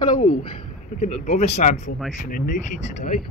Hello, looking at the Bovisand Formation in Newquay today.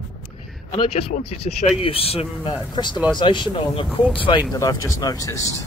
And I just wanted to show you some uh, crystallisation along a quartz vein that I've just noticed.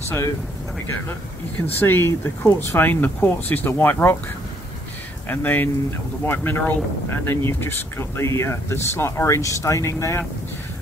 So there we go, look, you can see the quartz vein, the quartz is the white rock and then or the white mineral and then you've just got the, uh, the slight orange staining there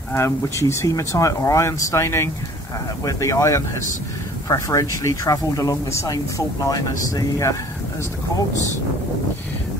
um, which is hematite or iron staining uh, where the iron has preferentially travelled along the same fault line as the uh, as the quartz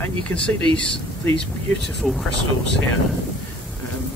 and you can see these these beautiful crystals here. Um,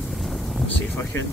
see if I can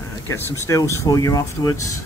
uh, get some stills for you afterwards.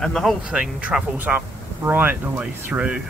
And the whole thing travels up right the way through.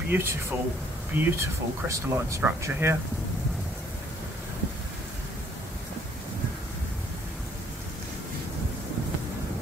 Beautiful beautiful crystalline structure here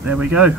there we go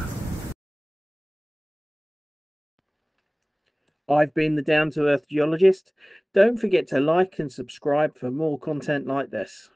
I've been the Down to Earth Geologist. Don't forget to like and subscribe for more content like this.